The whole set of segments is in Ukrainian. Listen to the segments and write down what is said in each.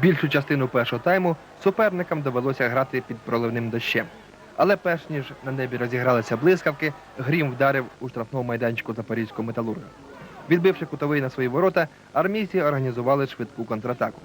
Більшу частину першого тайму суперникам довелося грати під проливним дощем. Але перш ніж на небі розігралися блискавки, грім вдарив у штрафному майданчику запорізького металурга. Відбивши кутовий на свої ворота, армійці організували швидку контратаку.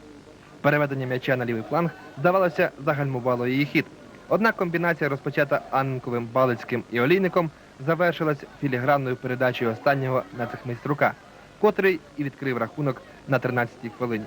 Переведення м'яча на лівий фланг, здавалося, загальмувало її хід. Однак комбінація, розпочата Анненковим, Балицьким і Олійником, завершилась філігранною передачею останнього на цехмейструка, котрий і відкрив рахунок на 13-й хвилині.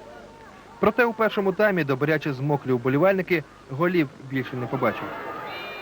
Проте у першому таймі добряче змоклі уболівальники голів більше не побачили.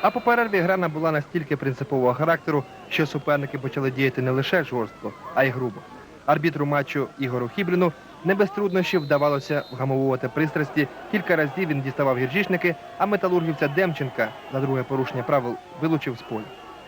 А по перерві гра набула настільки принципового характеру, що суперники почали діяти не лише жорстко, а й грубо. Арбітру матчу Ігору Хібліну не без труднощів вдавалося вгамовувати пристрасті. Кілька разів він діставав гіржішники, а металургівця Демченка за друге порушення правил вилучив з поля.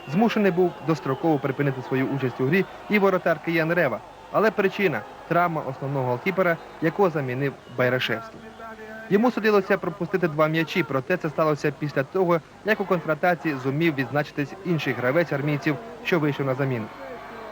Змушений був достроково припинити свою участь у грі і воротар Киян Рева. Але причина травма основного голкіпера, якого замінив Байрашевський. Йому судилося пропустити два м'ячі, проте це сталося після того, як у контратації зумів відзначитись інший гравець армійців, що вийшов на заміну.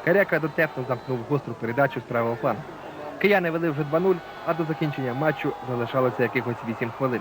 Каряка дотепно замкнув гостру передачу з правого флангу. Кияни вели вже 2-0, а до закінчення матчу залишалося якихось 8 хвилин.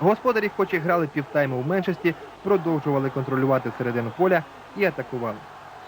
Господарі, хоч і грали півтайму в меншості, продовжували контролювати середину поля і атакували.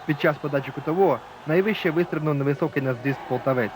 Під час подачі кутового найвище вистрибнув невисокий на зріст полтавець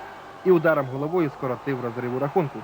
і ударом головою скоротив розрив у рахунку.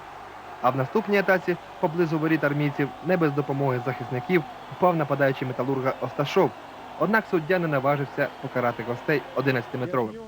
А в наступній атаці поблизу воріт армійців не без допомоги захисників впав нападаючий металурга Осташов. Однак суддя не наважився покарати гостей 11-метровим.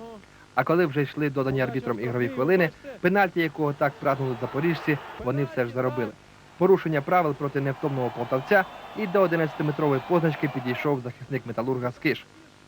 А коли вже йшли додані арбітром ігрові хвилини, пенальті, якого так прагнули запоріжці, вони все ж заробили. Порушення правил проти невтомного полтавця і до 11-метрової позначки підійшов захисник металурга Скиш.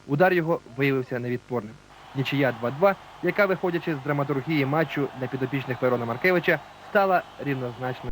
Удар його виявився невідпорним. Нічия 2-2, яка, виходячи з драматургії матчу для підопічних Перона Маркевича, стала рівнозначною.